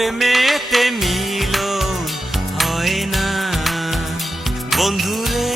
প্রেমেতে মিলন হয় না। বন্ধুরে,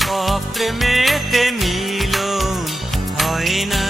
সব প্রেমেতে মিলন হয় না।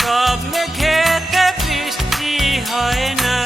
সব মেঘেতে বৃষ্টি হয় না।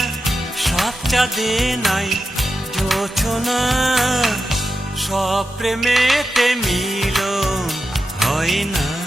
সব চাঁদে নাই জোছনা সব প্রেমেতে মিলন হয় না।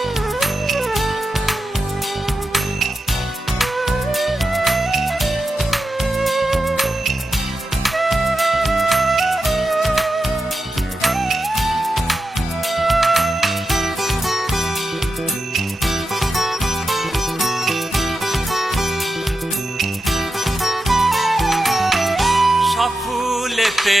ফুলেতে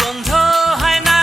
গন্ধ হয় না,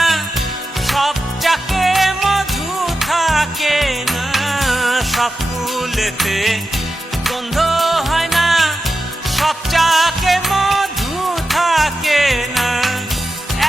সব চাকে মধু থাকে না, সব ফুলেতে গন্ধ হয় না, সব চাকে মধু থাকে না।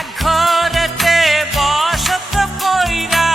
এক ঘরেতে বসত কইরা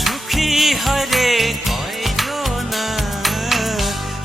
সুখী হয় রে, কয়জনা?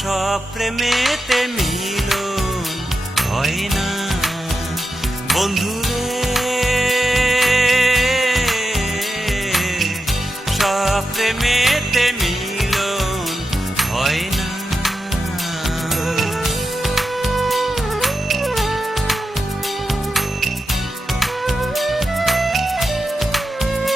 সব প্রেমেতে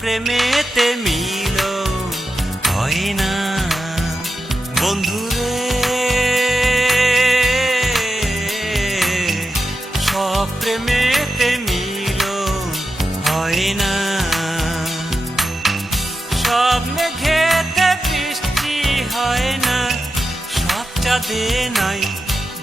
প্রেমেতে মিলন হয় না। বন্ধুরে সব প্রেমেতে মিলন হয় না। সব মেঘেতে বৃষ্টি হয় না। সব চাঁদে নাই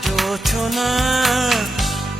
জোছনা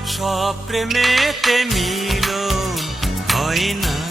সব প্রেমেতে মিলন হয় না।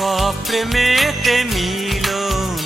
সব প্রেমেতে মিলন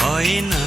হয় না।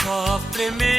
সব প্রেমে